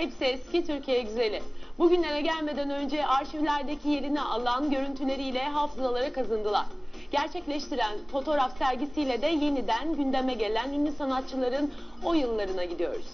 Hepsi eski Türkiye güzeli. Bugünlere gelmeden önce arşivlerdeki yerini alan görüntüleriyle hafızalara kazındılar. Gerçekleştiren fotoğraf sergisiyle de yeniden gündeme gelen ünlü sanatçıların o yıllarına gidiyoruz.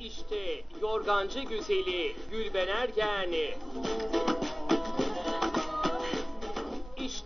İşte yorgancı güzeli Gülben Ergen.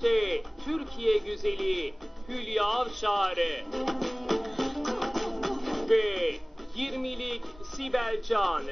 İşte Türkiye güzeli Hülya Avşar. Ve 20'lik Sibel Can.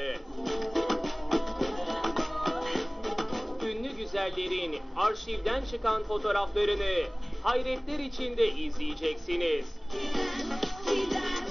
Ünlü güzellerin arşivden çıkan fotoğraflarını hayretler içinde izleyeceksiniz. Gider, hiç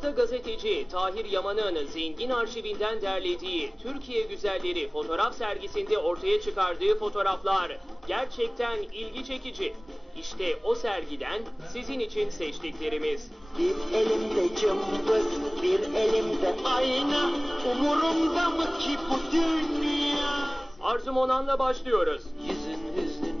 Usta gazeteci Tahir Yaman'ın zengin arşivinden derlediği Türkiye Güzelleri fotoğraf sergisinde ortaya çıkardığı fotoğraflar gerçekten ilgi çekici. İşte o sergiden sizin için seçtiklerimiz. Bir elimde cımbız, bir elimde ayna Umurumda mı ki bu dünya? Arzu Monan'la başlıyoruz. Yüzün hüznün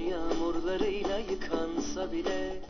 yağmurlarıyla yıkansa bile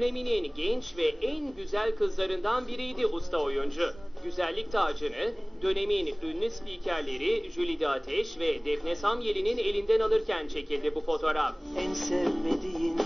Döneminin genç ve en güzel kızlarından biriydi usta oyuncu. Güzellik tacını dönemin ünlü spikerleri Jülide Ateş ve Defne Samyeli'nin elinden alırken çekildi bu fotoğraf. En sevmediğin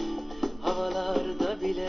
havalarda bile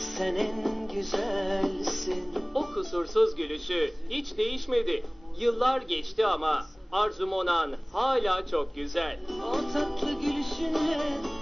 Sen en güzelsin O kusursuz gülüşü hiç değişmedi. Yıllar geçti ama Arzu Monan hala çok güzel. O tatlı gülüşünle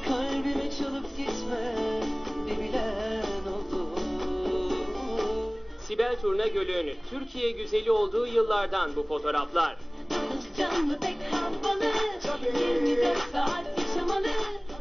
kalbime çalıp gitme Bir bilen oldu Sibel Turnagöl'ün Türkiye güzeli olduğu yıllardan bu fotoğraflar. Canlı pek havalı 24 saat yaşamalı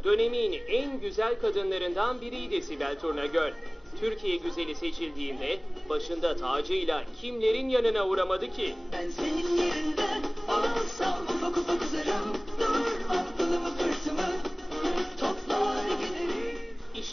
Dönemin en güzel kadınlarından biriydi Sibel Turnagöl. Türkiye güzeli seçildiğinde başında tacıyla kimlerin yanına uğramadı ki? Ben senin yerinde olsam ufak ufak uzarım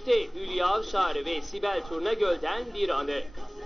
İşte Hülya Avşar ve Sibel Turnagöl'den bir anı.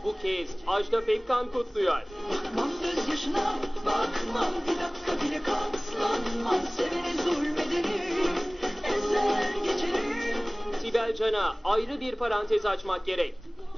Bu kez Ajda Pekkan kutluyor. Bakmam gözyaşına Bakmam bir dakika bile katlanmam Sevene zulmedeni Ezer geçerim Sibel Can'a ayrı bir parantez açmak gerek.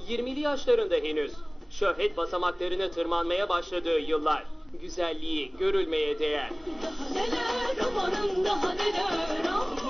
20'li yaşlarında henüz. Şöhret basamaklarını tırmanmaya başladığı yıllar. Güzelliği görülmeye değer. Daha neler amanın daha neler Amma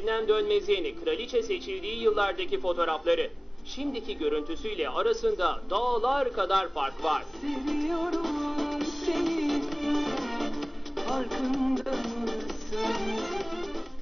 Şebnem Dönmez'in kraliçe seçildiği yıllardaki fotoğrafları. Şimdiki görüntüsüyle arasında dağlar kadar fark var. Seviyorum seni Farkında mısın?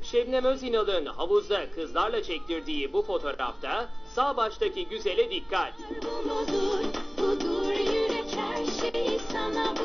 Şebnem Özinal'ın havuzda kızlarla çektirdiği bu fotoğrafta sağ baştaki güzele dikkat. Bu mudur, budur yürek her şeyi sana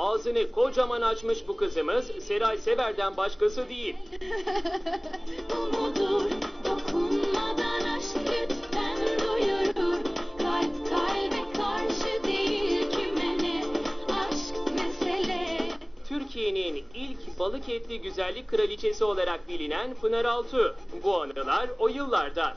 Ağzını kocaman açmış bu kızımız Seray Sever'den başkası değil. Bu mudur, dokunmadan aşk lütfen duyurur Kalp kalbe karşı değil kime ne aşk mesele Türkiye'nin ilk balık etli güzellik kraliçesi olarak bilinen Pınar Altuğ. Bu anılar o yıllardan.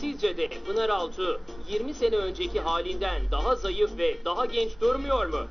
Sizce de Pınar Altuğ 20 sene önceki halinden daha zayıf ve daha genç durmuyor mu?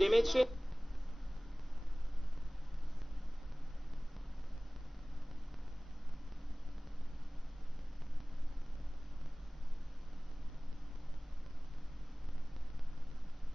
Demet Şen...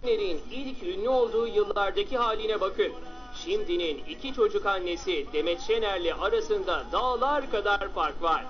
Şener'in ilk ünlü olduğu yıllardaki haline bakın. Şimdinin iki çocuk annesi Demet Şener'le arasında dağlar kadar fark var.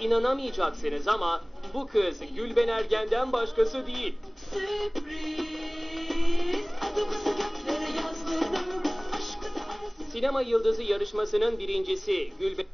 İnanamayacaksınız ama bu kız Gülben Ergen'den başkası değil. Sürpriz adımızı göklere yazdırdım Aşkı da arası Sinema Yıldızı yarışmasının birincisi Gülben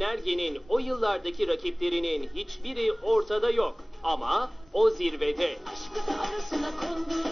Ergen'in o yıllardaki rakiplerinin hiçbiri ortada yok. Ama o zirvede. Aşkı da arasına kondurdum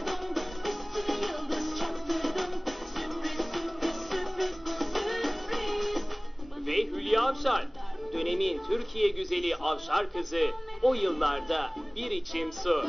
Avşar. Dönemin Türkiye güzeli Avşar kızı o yıllarda bir içim su.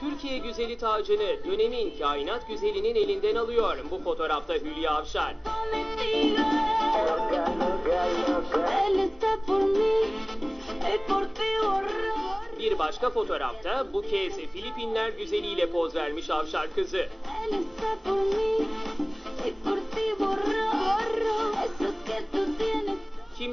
Türkiye güzeli tacını dönemin kainat güzelinin elinden alıyor bu fotoğrafta Hülya Avşar. Bir başka fotoğrafta bu kez Filipinler güzeliyle poz vermiş Avşar kızı.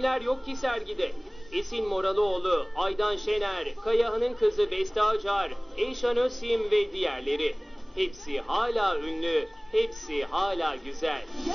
Kimler yok ki sergide? Esin Moralıoğlu, Aydan Şener, Kayahan'ın kızı Beste Acar, Eyşan Özsim ve diğerleri. Hepsi hala ünlü, hepsi hala güzel. Bir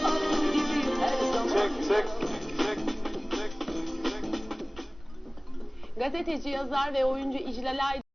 şarkı gibi her zaman check, check. Gazeteci, yazar ve oyuncu İclal Aydın